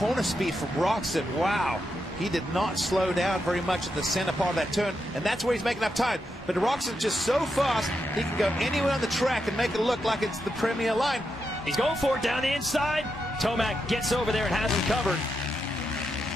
corner speed from Roczen. Wow. He did not slow down very much at the center part of that turn, and that's where he's making up time. But Roczen's just so fast, he can go anywhere on the track and make it look like it's the premier line. He's going for it down the inside. Tomac gets over there and has him covered.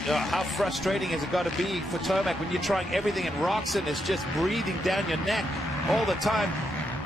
Oh, how frustrating has it got to be for Tomac when you're trying everything and Roczen is just breathing down your neck all the time.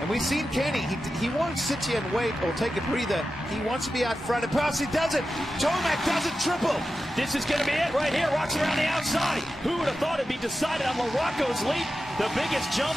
And we've seen Kenny, he, he won't sit here and wait or take a breather. He wants to be out front, and perhaps he does it. Tomac does it triple. This is going to be it right here. Rocks around the outside. Who would have thought it'd be decided on Larocco's Leap? The biggest jump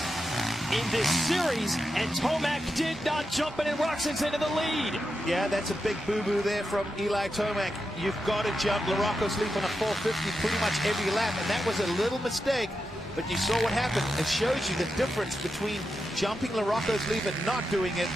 in this series, and Tomac did not jump it, and Roczen's into the lead. Yeah, that's a big boo-boo there from Eli Tomac. You've got to jump Larocco's Leap on a 450 pretty much every lap, and that was a little mistake. But you saw what happened. It shows you the difference between jumping Larocco's Leap and not doing it